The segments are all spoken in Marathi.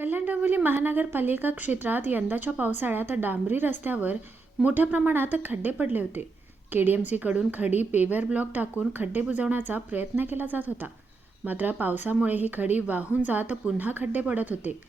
कल्याण डोंबिवली महानगरपालिका क्षेत्रात यंदाच्या पावसाळ्यात डांबरी रस्त्यावर मोठ्या प्रमाणात खड्डे पडले होते. के डी एम सीकडून खडी पेवर ब्लॉक टाकून खड्डे बुजवण्याचा प्रयत्न केला जात होता. मात्र पावसामुळे ही खडी वाहून जात पुन्हा खड्डे पडत होते.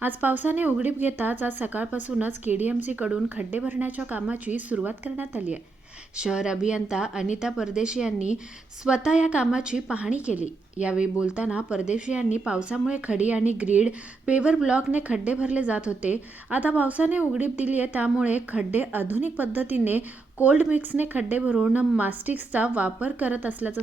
आज पावसाने उघडीप घेताच आज सकाळपासूनच के डी एम सीकडून खड्डे भरण्याच्या कामाची सुरुवात करण्यात आली आहे. शहर अभियंता अनिता परदेशी यांनी स्वतः या कामाची पाहणी केली. यावेळी बोलताना परदेशी यांनी पावसामुळे खडी आणि ग्रीड पेवर ब्लॉकने खड्डे भरले जात होते. आता पावसाने उघडीप दिली आहे त्यामुळे खड्डे आधुनिक पद्धतीने कोल्ड मिक्सने खड्डे भरून मास्टिक्सचा वापर करत असल्याचं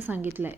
सांगितलंय.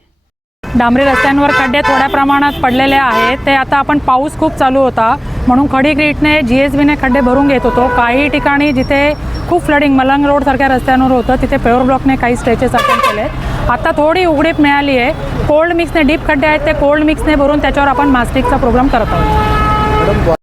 डांबरी रस्त्यांवर खड्डे थोड्या प्रमाणात पडलेले आहेत. ते आता आपण पाऊस खूप चालू होता म्हणून खडी ग्रीटने जी एस बीने खड्डे भरून घेत होतो. काही ठिकाणी जिथे खूप फ्लडिंग मलंग रोडसारख्या रस्त्यांवर होतं. तिथे पेवर ब्लॉकने काही स्ट्रेचेस अटेंड केले आता थोडी उघडीप मिळाली आहे. कोल्ड मिक्सने डीप खड्डे आहेत. ते कोल्ड मिक्सने भरून त्याच्यावर आपण मास्टिकचा प्रोग्राम करत आहोत.